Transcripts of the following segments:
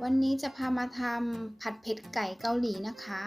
วันนี้จะพามาทำผัดเผ็ดไก่เกาหลีนะคะ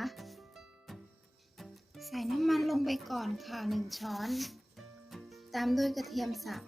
ใส่น้ำมันลงไปก่อนค่ะ 1 ช้อน ตามด้วยกระเทียมสับ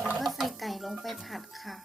แล้วก็ใส่ไก่ลงไปผัดค่ะ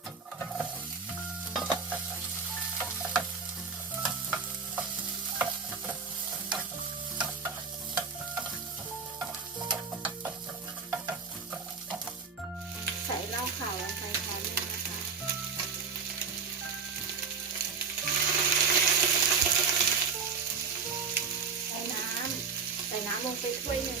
ลงไปถ้วยหนึ่ง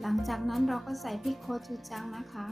หลังจากนั้นเราก็ใส่พริกโคจูจังนะคะ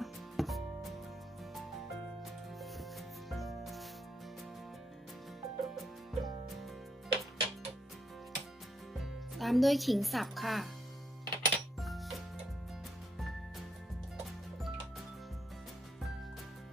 ตามด้วยขิงสับค่ะ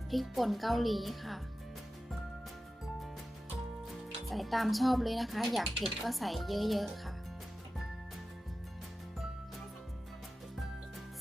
พริกป่นเกาหลีค่ะ ส่ตามชอบเลยนะคะ อยากเผ็ดก็ใส่เยอะๆค่ะ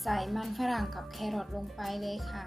ใส่มันฝรั่งกับแครอทลงไปเลยค่ะ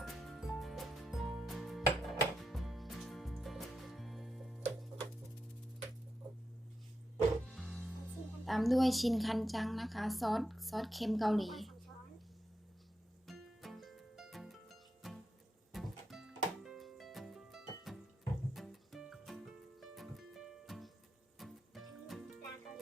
ตามด้วยชินคันจังนะคะ ซอสซอสเค็มเกาหลี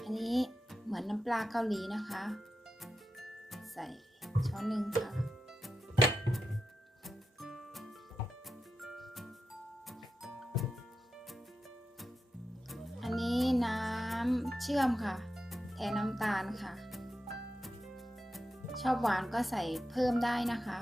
อันนี้เหมือนน้ำปลาเกาหลีนะคะ ใส่ช้อนหนึ่งค่ะ อันนี้น้ำเชื่อมค่ะ แทนน้ำตาลค่ะ ชอบหวานก็ใส่เพิ่มได้นะคะ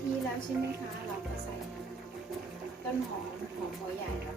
ที่แล้วใช่ไหมคะ เราก็ใส่ต้นหอมหอมหัวใหญ่ค่ะ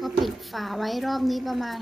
ก็ปิดฝาไว้รอบนี้ประมาณ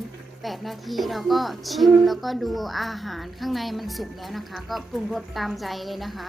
5-8นาทีเราก็ชิมแล้วก็ดูอาหารข้างในมันสุกแล้วนะคะ ก็ปรุงรสตามใจเลยนะคะ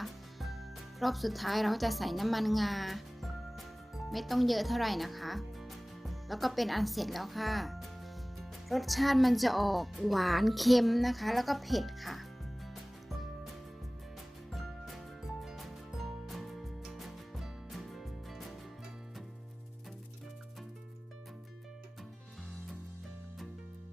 รอบสุดท้ายเราจะใส่น้ำมันงา ไม่ต้องเยอะเท่าไหร่นะคะ แล้วก็เป็นอันเสร็จแล้วค่ะ รสชาติมันจะออกหวานเค็มนะคะ แล้วก็เผ็ดค่ะ